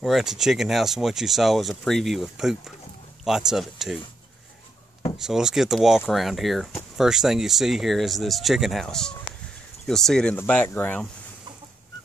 We're at the chicken house, and what you saw was a preview of poop. Lots of it, too. So let's get the walk around here. First thing you see here is this chicken house. You'll see it in the background.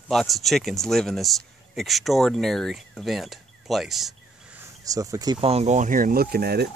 Lots of chickens live in this extraordinary event place. So if we keep on going here and looking at it,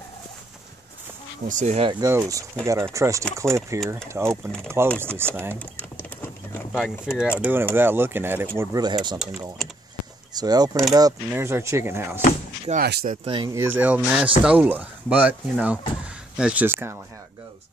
we'll see how it goes. We got our trusty clip here to open and close this thing. If I can figure out doing it without looking at it, we'd really have something going. So we open it up, and there's our chicken house. Gosh, that thing is El Nastola. But, you know, that's just kind of like how it goes.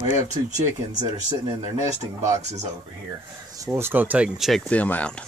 We have two chickens that are sitting in their nesting boxes over here. So let's go take and check them out.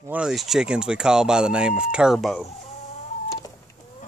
One of these chickens we call by the name of Turbo.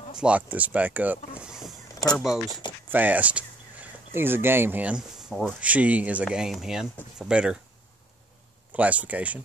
Let's lock this back up. Turbo's fast. He's a game hen, or she is a game hen, for better classification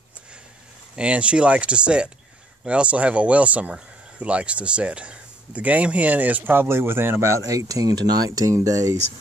and she likes to set. We also have a Welsummer who likes to set. The game hen is probably within about 18 to 19 days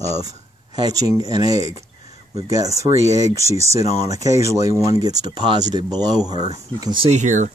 of hatching an egg. We've got three eggs she sit on. Occasionally one gets deposited below her. You can see here,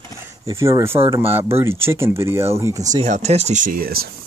if you'll refer to my broody chicken video, you can see how testy she is.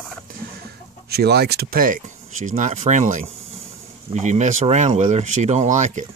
She likes to peck. She's not friendly. If you mess around with her, she don't like it.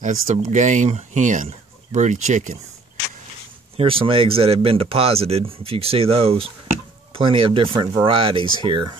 That's the game hen broody chicken. Here's some eggs that have been deposited. If you can see those, plenty of different varieties here.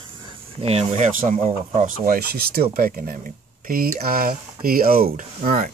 And we have some over across the way. She's still pecking at me. P-I-P-O'd. Alright.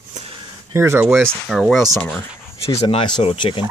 Here's our West our Welsummer. She's a nice little chicken.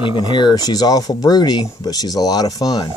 You can hear her, she's awful broody, but she's a lot of fun.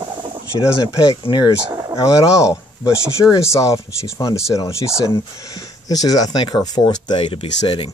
She doesn't peck near as at all, but she sure is soft and she's fun to sit on. She's sitting this is I think her fourth day to be setting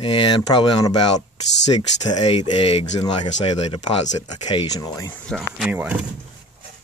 and probably on about six to eight eggs. And like I say, they deposit occasionally. So anyway,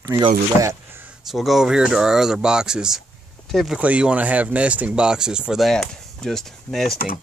here goes with that. So we'll go over here to our other boxes. Typically, you want to have nesting boxes for that, just nesting.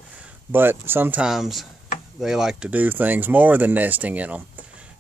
But sometimes they like to do things more than nesting in them.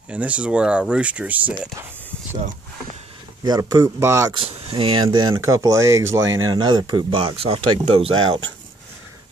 And this is where our roosters sit. So you got a poop box and then a couple of eggs laying in another poop box. I'll take those out.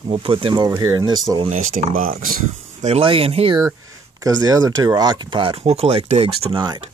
We'll put them over here in this little nesting box. They lay in here because the other two are occupied. We'll collect eggs tonight.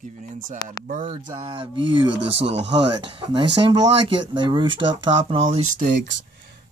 Give you an inside bird's eye view of this little hut. And they seem to like it. They roost up top in all these sticks,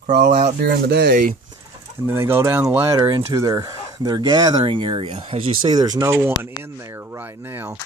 crawl out during the day, and then they go down the ladder into their, their gathering area. As you see, there's no one in there right now,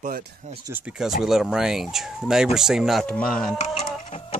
but that's just because we let them range. The neighbors seem not to mind.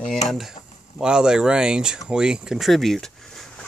And while they range, we contribute.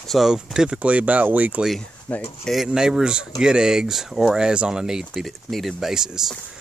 So typically about weekly, neighbors get eggs or as on a need needed basis.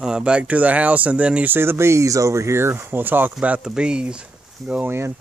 Uh, back to the house and then you see the bees over here. We'll talk about the bees, go in,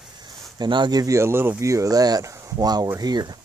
and I'll give you a little view of that while we're here.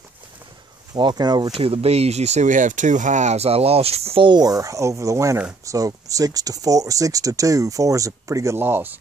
Walking over to the bees, you see we have two hives. I lost four over the winter, so six to four, six to two. Four is a pretty good loss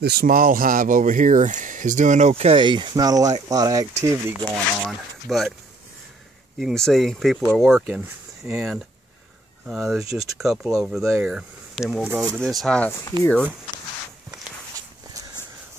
this small hive over here is doing okay. Not a lot, of activity going on, but you can see people are working and uh, there's just a couple over there. Then we'll go to this hive here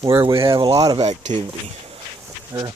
where we have a lot of activity. They're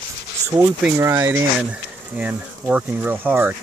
swooping right in and working real hard.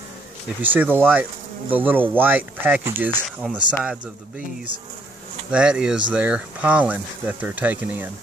If you see the light, the little white packages on the sides of the bees, that is their pollen that they're taking in,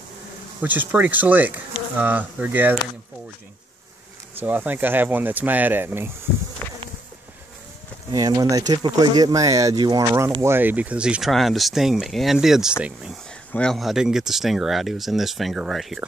which is pretty slick. Uh, they're gathering and foraging. So I think I have one that's mad at me. And when they typically get mad, you want to run away because he's trying to sting me, and did sting me. Well, I didn't get the stinger out. He was in this finger right here.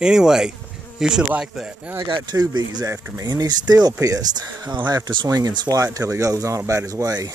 Anyway, you should like that. Now I got two bees after me, and he's still pissed. I'll have to swing and swat till he goes on about his way.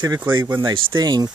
Typically, when they sting,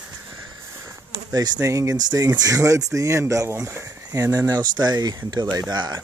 they sting and sting till it's the end of them, and then they'll stay until they die.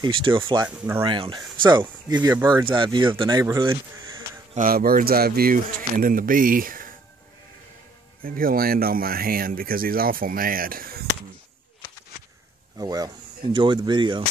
He's still flattening around. So, give you a bird's eye view of the neighborhood, uh, bird's eye view, and then the bee. Maybe he'll land on my hand because he's awful mad. Oh well. Enjoy the video.